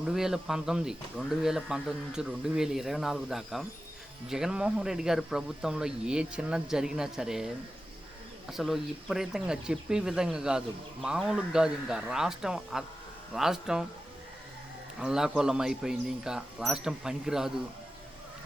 రెండు వేల పంతొమ్మిది రెండు వేల పంతొమ్మిది నుంచి రెండు వేల ఇరవై నాలుగు దాకా జగన్మోహన్ రెడ్డి గారి ప్రభుత్వంలో ఏ చిన్నది జరిగినా సరే అసలు విపరీతంగా చెప్పే విధంగా కాదు మామూలుగా కాదు. ఇంకా రాష్ట్రం రాష్ట్రం అల్లాకొల్లం అయిపోయింది. ఇంకా రాష్ట్రం పనికిరాదు.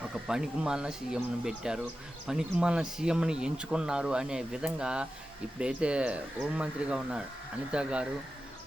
ఒక పనికి మాలిన సీఎంని పెట్టారు. పనికి మాలిన సీఎంని ఎంచుకున్నారు అనే విధంగా ఇప్పుడైతే హోంమంత్రిగా ఉన్నారు అనిత గారు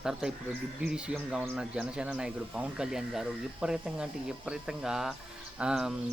తర్వాత ఇప్పుడు డిప్యూటీ సీఎంగా ఉన్న జనసేన నాయకుడు పవన్ కళ్యాణ్ గారు విపరీతంగా అంటే విపరీతంగా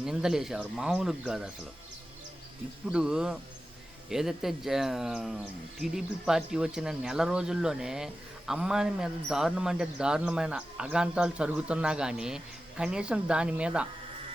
నిందలేసేవారు. మామూలుగా కాదు అసలు. ఇప్పుడు ఏదైతే జ టీడీపీ పార్టీ వచ్చిన నెల రోజుల్లోనే అమ్మాయి మీద దారుణం అంటే దారుణమైన అగాంతాలు జరుగుతున్నా కానీ కనీసం దాని మీద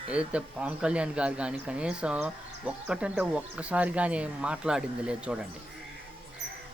ఏదైతే పవన్ కళ్యాణ్ గారు కానీ కనీసం ఒక్కటంటే ఒక్కసారి కానీ మాట్లాడింది లేదు చూడండి.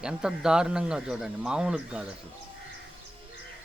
ఎంత దారుణంగా చూడండి. మామూలుగా కాదు అసలు.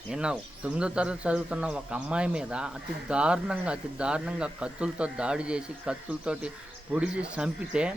నిన్న తొమ్మిదో తరగతి చదువుతున్న ఒక అమ్మాయి మీద అతి దారుణంగా అతి దారుణంగా కత్తులతో దాడి చేసి కత్తులతోటి పొడిచి చంపితే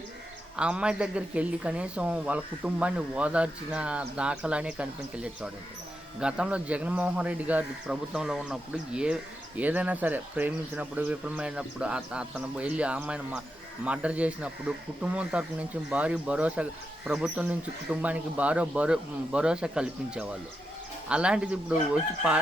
ఆ అమ్మాయి దగ్గరికి వెళ్ళి కనీసం వాళ్ళ కుటుంబాన్ని ఓదార్చిన దాఖలానే కనిపించలేదు చూడండి. గతంలో జగన్మోహన్ రెడ్డి గారి ప్రభుత్వంలో ఉన్నప్పుడు ఏ ఏదైనా సరే ప్రేమించినప్పుడు విఫలమైనప్పుడు అత- అతను వెళ్ళి ఆ అమ్మాయిని మర్డర్ చేసినప్పుడు కుటుంబం తరపు నుంచి భారీ భరోసా ప్రభుత్వం నుంచి కుటుంబానికి భారీ భరో భరోసా కల్పించేవాళ్ళు. అలాంటిది ఇప్పుడు వచ్చి పా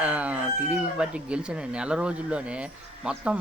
టీడీపీ పార్టీ గెలిచిన నెల రోజుల్లోనే మొత్తం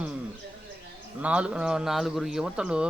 నాలుగు నాలుగురు యువతలు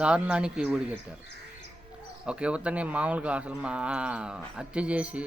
దారుణానికి ఒడిగట్టారు. ఒక యువతని మామూలుగా అసలు మా హత్య చేసి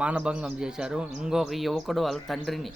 మానభంగం చేశారు. ఇంకొక యువకుడు వాళ్ళ తండ్రిని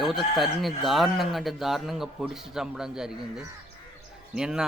యువత తండ్రిని దారుణంగా అంటే దారుణంగా పొడిచి చంపడం జరిగింది. నిన్న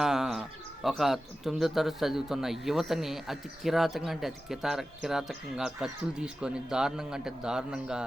ఒక తొమ్మిదో తరగతి చదువుతున్న యువతని అతి కిరాతకంగా అంటే అతి కితార కిరాతకంగా కత్తులు తీసుకొని దారుణంగా అంటే దారుణంగా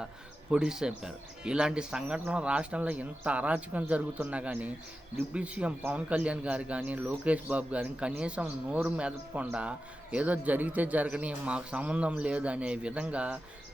పొడిచి చంపారు. ఇలాంటి సంఘటన రాష్ట్రంలో ఎంత అరాచకం జరుగుతున్నా కానీ డిప్యూటీ సీఎం పవన్ కళ్యాణ్ గారు కానీ లోకేష్ బాబు గారు కనీసం నోరు మెదపకుండా ఏదో జరిగితే జరగని మాకు సంబంధం లేదు అనే విధంగా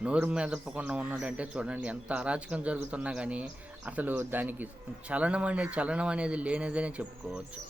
నోరు మెదపకుండా ఉన్నాడంటే చూడండి ఎంత అరాచకం జరుగుతున్నా కానీ అసలు దానికి చలనం అనే చలనం అనేది లేనిదనే చెప్పుకోవచ్చు.